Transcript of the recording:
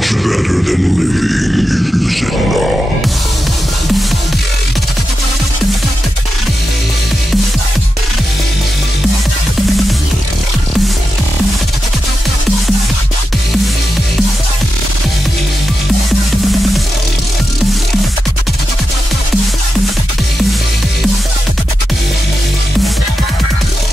much better than living.